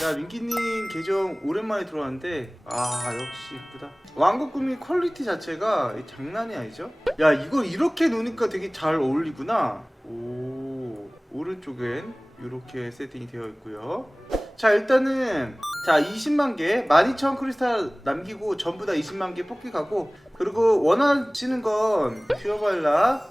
자 민기님 계정 오랜만에 들어왔는데 아 역시 이쁘다. 왕국 구미 퀄리티 자체가 장난이 아니죠? 야 이걸 이렇게 놓으니까 되게 잘 어울리구나. 오 오른쪽엔 이렇게 세팅이 되어 있고요. 자 일단은 자 20만 개 12,000 크리스탈 남기고 전부 다 20만 개 뽑기 가고 그리고 원하시는 건 퓨어바일라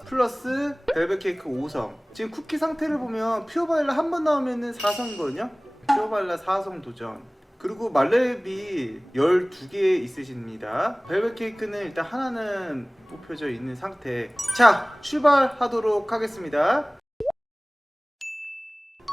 플러스 벨벳 케이크 5성. 지금 쿠키 상태를 보면 퓨어바일라 한 번 나오면은 4성이거든요 퓨어바일라 4성 도전. 그리고 말렙이 12개 있으십니다. 벨벳 케이크는 일단 하나는 뽑혀져 있는 상태. 자 출발하도록 하겠습니다.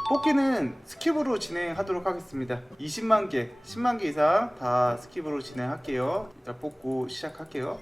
뽑기는 스킵으로 진행하도록 하겠습니다. 20만 개 10만 개 이상 다 스킵으로 진행할게요. 일단 뽑고 시작할게요.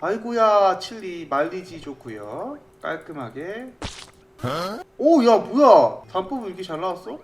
아이고야 칠리 말리지 좋고요. 깔끔하게. 오 야 뭐야? 단법이 이렇게 잘 나왔어?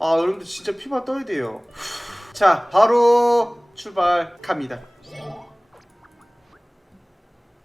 아 여러분들 진짜 피바 떠야 돼요. 자 바로 출발합니다.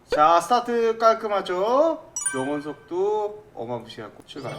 자 스타트 깔끔하죠? 영원 속도 어마무시하고 출발.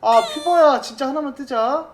아 피버야 진짜 하나만 뜨자.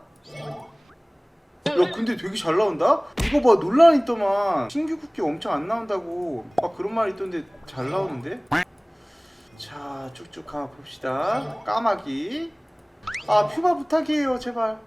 야 근데 되게 잘 나온다? 이거 봐 논란 있더만. 신규 쿠키 엄청 안 나온다고. 막 그런 말 있던데 잘 나오는데? 자 쭉쭉 가봅시다. 까마귀 아 퓨바 부탁이에요 제발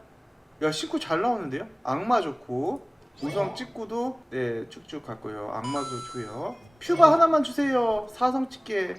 야 신고 잘 나오는데요? 악마 좋고 우성 찍고도 네 쭉쭉 갈 거예요 악마도 좋고요 퓨바 하나만 주세요 사성 찍게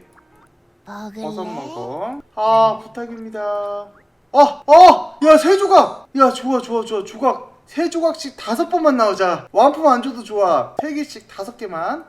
버섯 먹어. 아 부탁입니다. 어, 어, 야 세 조각. 야 좋아 좋아 좋아 조각 세 조각씩 다섯 번만 나오자. 완품 안 줘도 좋아. 세 개씩 다섯 개만.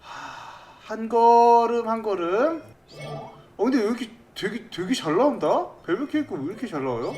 하, 한 걸음 한 걸음. 어 근데 왜 이렇게 되게 되게 잘 나온다? 벨벳 케이크 왜 이렇게 잘 나와요?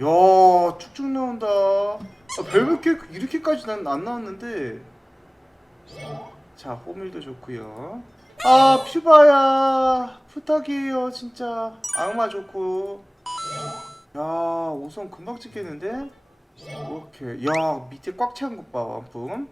야 쭉쭉 나온다. 아, 벨벳 케이크 이렇게까지 난 안 나왔는데. 자 호밀도 좋고요. 아 퓨바야 부탁이에요 진짜 악마 좋고 야 우선 금방 찍겠는데 오케이 야 밑에 꽉찬 것봐 완품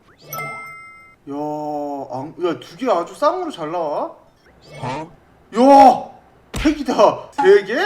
야야두 개 아주 쌍으로 잘 나와 야 핵이다. 세 개?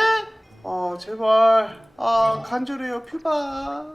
아 제발. 아 간절해요. 퓨바.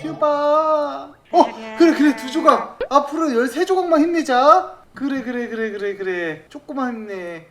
퓨바. 어 그래 그래. 두 조각. 앞으로 13조각만 힘내자. 그래 그래 그래 그래 그래. 조금만 힘내.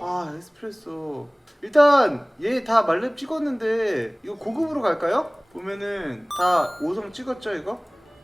아 에스프레소. 일단 얘 다 말렙 찍었는데 이거 고급으로 갈까요? 보면은 다 5성 찍었죠 이거?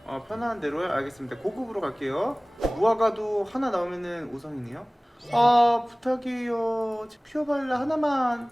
어 편안한 대로요? 알겠습니다. 고급으로 갈게요. 무화과도 하나 나오면은 5성이네요 아 부탁이에요 퓨어발라 하나만.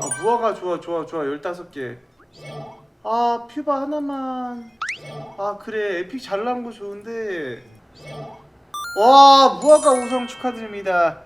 아 무화과 좋아 좋아 좋아. 15개. 아 퓨바 하나만. 아 그래. 에픽 잘 나온 거 좋은데. 와 무화과 5성 축하드립니다.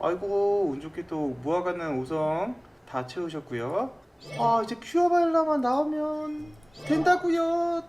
아이고 운 좋게 또 무화과는 5성 다 채우셨고요. 아 이제 퓨어발라만 나오면 된다고요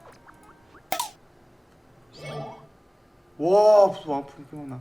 와 무슨 이렇게 많아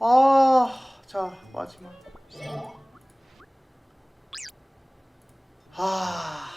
아자 마지막 아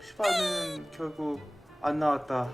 퓨바는 결국 안 나왔다.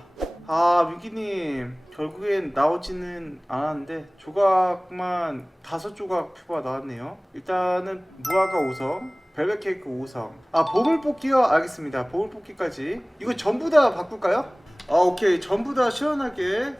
아 민기님 결국엔 나오지는 않았는데 조각만 다섯 조각 퓨바 나왔네요. 일단은 무화과 5성, 벨벳 케이크 5성. 아 보물 뽑기요? 알겠습니다. 보물 뽑기까지. 이거 전부 다 바꿀까요? 아 오케이 전부 다 시원하게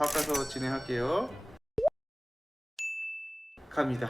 바꿔서 진행할게요. 갑니다.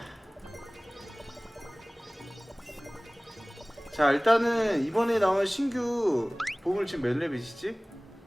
자 일단은 이번에 나온 신규 보물 지금 몇 레벨이시지?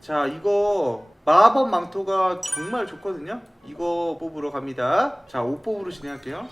자 이거 마법 망토가 정말 좋거든요 이거 뽑으러 갑니다 자 5뽑으로 진행할게요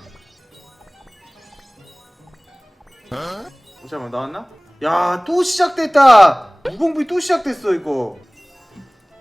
어, 잠깐만 나왔나? 야 또 시작됐다 무공비 또 시작됐어 이거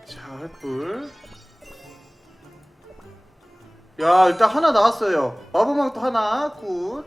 자 횃불 야 일단 하나 나왔어요 마법 망토 하나 굿두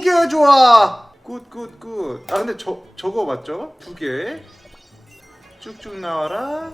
개 좋아. 굿굿굿. 아 근데 저 저거 맞죠? 두 개. 쭉쭉 나와라.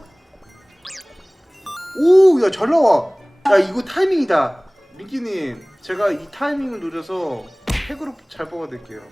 오, 야 잘 나와. 야 이거 타이밍이다. 민기님, 제가 이 타이밍을 노려서 핵으로 잘 뽑아드릴게요.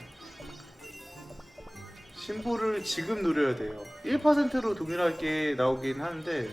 심볼을 지금 노려야 돼요. 1%로 동일하게 나오긴 하는데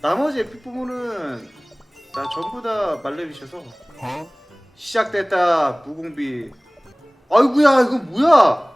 나머지 에픽 부분은 나 전부 다 말레비셔서. 시작됐다 무공비. 아이구야 이거 뭐야?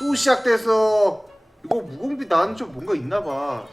또 시작됐어 이거 무공비 나는 좀 뭔가 있나봐.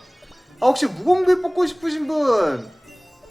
아 혹시 무공비 뽑고 싶으신 분?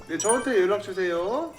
네, 저한테 연락주세요.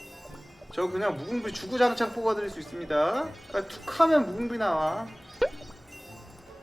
저 그냥 무공비 주구장창 뽑아드릴 수 있습니다. 그냥 툭 하면 무공비 나와.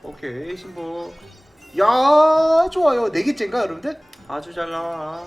오케이 신보 야 좋아요. 4개째인가 여러분들? 아주 잘 나와.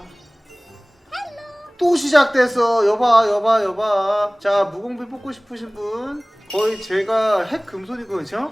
또 시작됐어. 여봐 여봐 여봐. 자 무공비 뽑고 싶으신 분. 거의 제가 핵 금손이거든요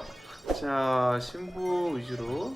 자 신부 위주로.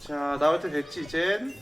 자 나올 때 됐지 이젠?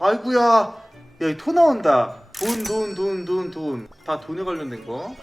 아이구야. 야이 토 나온다. 돈 돈 돈 돈 돈. 다 돈에 관련된 거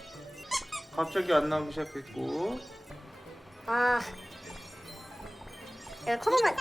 갑자기 안 나오기 시작했고. 아. 여기 커먼만.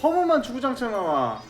커먼만 주구장창 나와.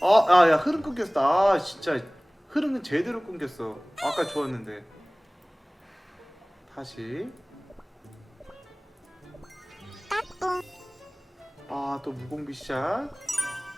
아야 흐름 끊겼어. 아 진짜. 흐름은 제대로 끊겼어. 아까 좋았는데. 다시. 아 또 무공비 시작.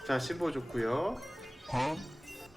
자 신보 좋고요.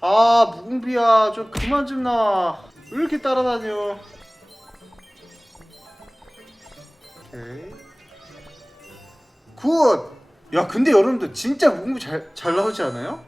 아 무공비야. 좀 그만 좀 나와 왜 이렇게 따라다녀? 오케이. 굿 야 근데 여러분들 진짜 무공비 잘, 잘 나오지 않아요?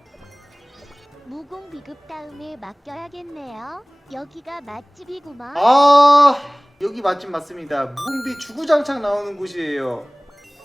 무공 비급 다음에 맡겨야겠네요. 여기가 맛집이구먼. 아 여기 맛집 맞습니다. 무공비 주구장창 나오는 곳이에요.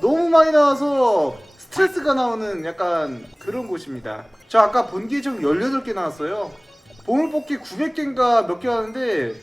너무 많이 나와서 스트레스가 나오는 약간 그런 곳입니다. 저 아까 본 계정 18개 나왔어요 보물뽑기 900개인가 몇 개 하는데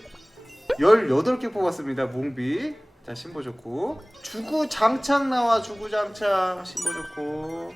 18개 뽑았습니다 무공비. 자 신보 좋고. 주구장창 나와 주구장창. 신보 좋고.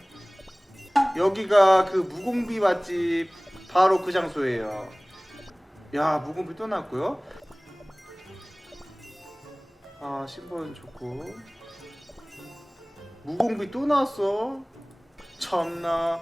여기가 그 무공비 맛집 바로 그 장소예요. 야 무공비 또 나왔고요. 아 신분 좋고. 무공비 또 나왔어. 참나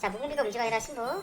자, 무공비가 문제가 아니라 신부. 오케이.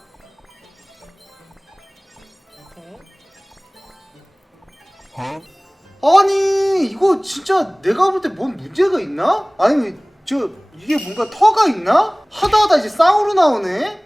아니 이거 진짜 내가 볼 때 뭔 문제가 있나? 아니 저 이게 뭔가 터가 있나? 하다 하다 이제 쌍으로 나오네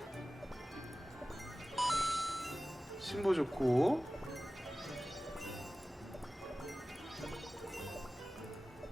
신보 좋고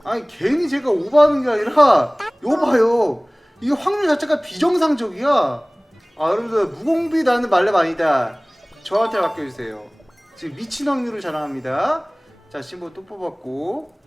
아니 괜히 제가 오버하는 게 아니라 이거 봐요 이게 확률 자체가 비정상적이야. 아 여러분들 무공비 나는 말렙 아니다. 저한테 맡겨주세요. 지금 미친 확률을 자랑합니다. 자 신보 또 뽑았고.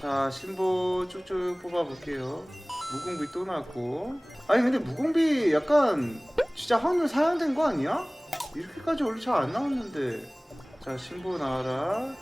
자 신보 쭉쭉 뽑아볼게요. 무공비 또 나왔고. 아니 근데 무공비 약간 진짜 확률 사양된 거 아니야? 이렇게까지 원래 잘 안 나왔는데. 자 신보 나와라.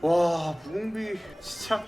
와 무공비 진짜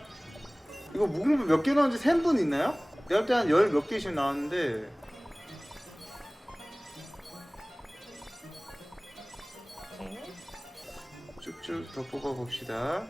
이거 무공비 몇개 나왔는지 센 분 있나요? 내가 볼때 한 열 몇 개씩 나왔는데. 쭉쭉 더 뽑아봅시다.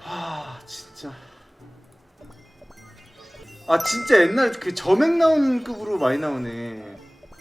하 진짜. 아 진짜 옛날 그 점액 나오는 급으로 많이 나오네.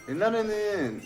옛날에는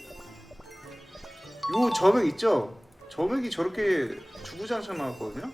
요 점액 있죠? 점액이 저렇게 주구장창 나왔거든요.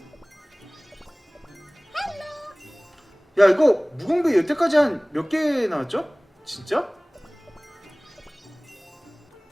야 이거 무공배 여태까지 한 몇 개 나왔죠? 진짜?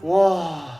와.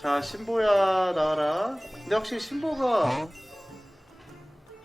자 신보야 나와라 근데 확실히 신보가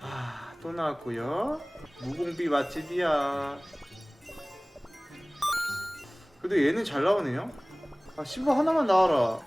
아, 또 나왔고요 무공비 맛집이야 그래도 얘는 잘 나오네요 아 신보 하나만 나와라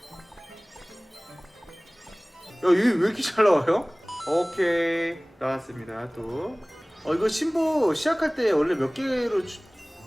야 얘 왜 이렇게 잘 나와요? 오케이 나왔습니다 또 어, 이거 신보 시작할 때 원래 몇 개로 주-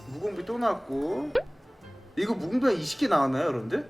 무공비 또 나왔고 이거 무공비 한 20개 나왔나요 여러분들?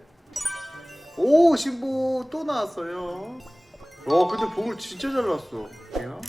오 신보 또 나왔어요. 와 근데 보물 진짜 잘 나왔어. 볼게요.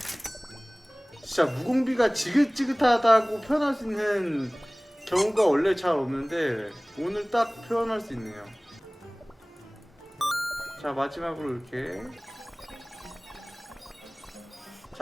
진짜 무공비가 지긋지긋하다고 표현할 수 있는 경우가 원래 잘 없는데 오늘 딱 표현할 수 있네요. 자 마지막으로 이렇게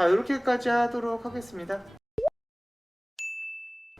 자 이렇게까지 하도록 하겠습니다.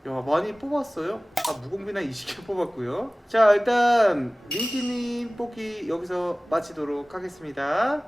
야 많이 뽑았어요? 아 무공비나 20개 뽑았고요. 자 일단 민기님 뽑기 여기서 마치도록 하겠습니다